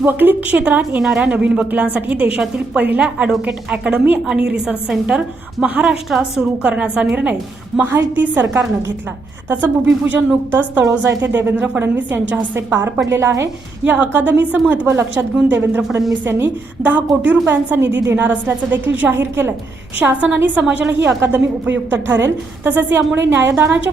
वकील क्षेत्रात येणाऱ्या नवीन वकिलांसाठी देशातील पहिल्या ॲडव्होकेट अकॅडमी आणि रिसर्च सेंटर महाराष्ट्रात सुरू करण्याचा निर्णय महायुती सरकारनं घेतला. त्याचं भूमिपूजन नुकतंच तळोजा येथे देवेंद्र फडणवीस यांच्या हस्ते पार पडलेलं आहे. या अकादमीचं महत्त्व लक्षात घेऊन देवेंद्र फडणवीस यांनी दहा कोटी रुपयांचा निधी देणार असल्याचं देखील जाहीर केलंय. शासन आणि समाजाला ही अकादमी उपयुक्त ठरेल. तसेच यामुळे न्यायदानाच्या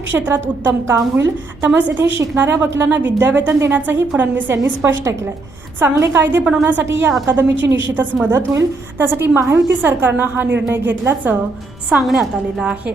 क्षेत्रात उत्तम काम होईल. त्यामुळेच येथे शिकणाऱ्या वकिलांना विद्यावेतन देण्याचंही फडणवीस यांनी स्पष्ट केलंय. चांगले कायदे बनवण्यासाठी या अकादमीची निश्चितच मदत होईल. त्यासाठी महायुती सरकारनं हा निर्णय घेतल्याचं सांगण्यात आलेलं आहे.